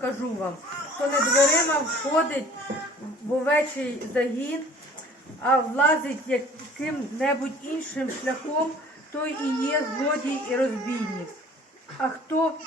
кажу вам, хто не дверима входить в овечий загін, а влазить яким-небудь іншим шляхом, той і є злодій і розбійник. А хто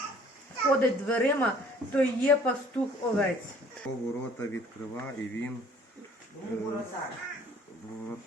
ходить дверима, той є пастух овець. Ворота відкрива і він. е, в-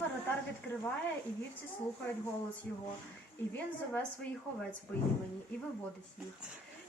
Воротар відкриває, і вівці слухають голос його. І він зове своїх овець по імені і виводить їх.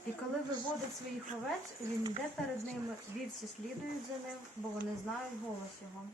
І коли виводить своїх овець, він йде перед ними, вівці слідують за ним, бо вони знають голос його.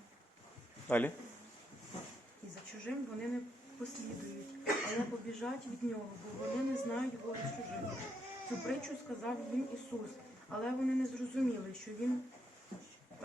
Далі. І за чужим вони не послідують, але побіжать від нього, бо вони не знають голос чужих. Цю притчу сказав їм Ісус, але вони не зрозуміли, що Він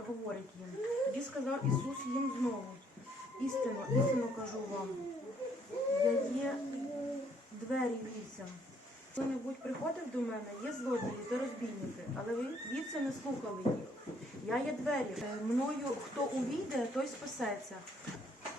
говорить їм. Тоді сказав Ісус їм знову. Істинно, істинно кажу вам, я є двері вівцям. Хто-небудь приходив до мене, є злодії та розбійники, але ви вівці не слухали їх. Я є двері. Е, Мною хто увійде, той спасеться.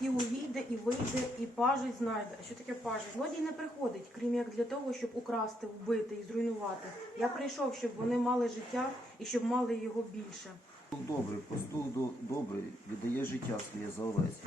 І увійде, і вийде, і пажить знайде. А що таке пажить? Злодій не приходить, крім як для того, щоб украсти, вбити і зруйнувати. Я прийшов, щоб вони мали життя і щоб мали його більше. Добрий, пастух добрий, віддає життя своє за овець.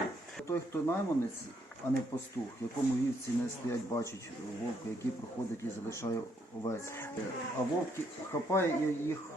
Той, хто найманець, а не пастух, якому вівці не стоять, бачить вовка, який проходить і залишає овець. А вовк хапає і їх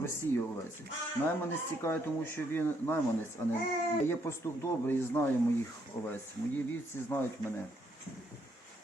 розсіє овець. Найманець тікає, тому що він найманець, а не є пастух добрий і знає моїх овець. Мої вівці знають мене.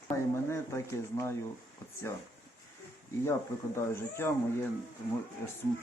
Знає мене, так я знаю Отця. І я прикладаю життя моє,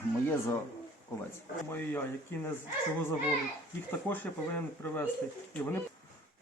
моє за овець. Маю я, які не з цього загону. Їх також я повинен привести. І вони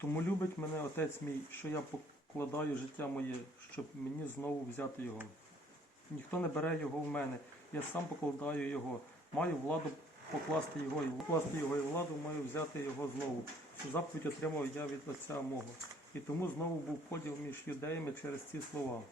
тому любить мене отець мій, що я покладаю життя моє, щоб мені знову взяти його. Ніхто не бере його в мене. Я сам покладаю його. Маю владу покласти його і покласти його і владу маю взяти його знову. Цю заповідь отримав я від отця мого. І тому знову був поділ між юдеями через ці слова.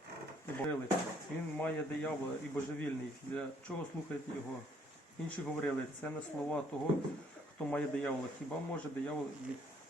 І говорили, він має диявола і божевільний. Для чого слухаєте його? Інші говорили, це не слова того, хто має диявола. Хіба може диявол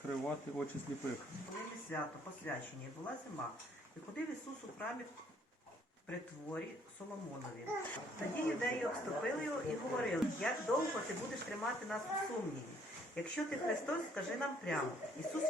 відкривати очі сліпих? Велике свято посвячення була зима, і ходив Ісус у храмі при творі Соломонові. Тоді юдеї обступили його і говорили, як довго ти будеш тримати нас у сумніві? Якщо ти Христос, скажи нам прямо. Ісус.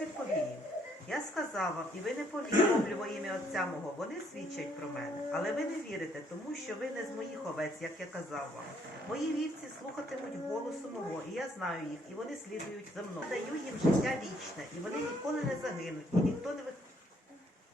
Я сказав вам, і ви не повірили во ім'я Отця мого. Вони свідчать про мене. Але ви не вірите, тому що ви не з моїх овець, як я казав вам. Мої вівці слухатимуть голосу мого, і я знаю їх, і вони слідують за мною. Даю їм життя вічне, і вони ніколи не загинуть, і ніхто не вих-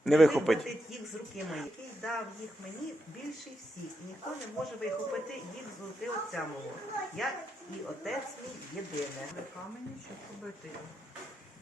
Не вихопить. вихопить їх з руки моєї, який дав їх мені більший всіх, і ніхто не може вихопити їх з руки отця мого. Я і отець мій єдине. камені, щоб побити його.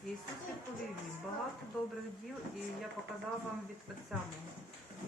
І Ісус відповів їм, багато добрих діл, і я показав вам від Отця мого,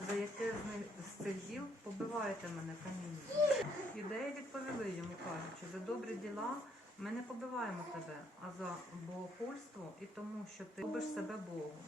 за яке з цих діл побиваєте мене камінням. Юдеї відповіли йому, кажучи, за добрі діла ми не побиваємо тебе, а за богохульство і тому, що ти любиш себе Богом.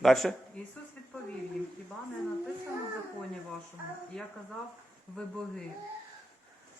Далі. Ісус відповів їм, хіба не написано в законі вашому? Я казав, ви боги.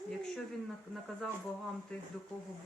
Якщо він наказав богам тих, до кого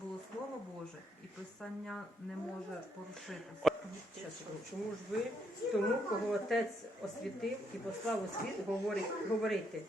було Слово Боже, і Писання не може порушитися. Чому ж ви тому, кого отець освітив і послав у світ, говорить, говорити,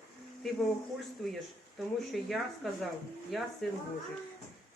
ти богохульствуєш, тому що я сказав, я син Божий.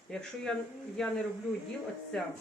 Якщо я, я не роблю діл отця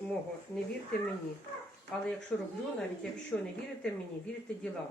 мого, не вірте мені. Але якщо роблю, навіть якщо не вірите мені, вірите ділам.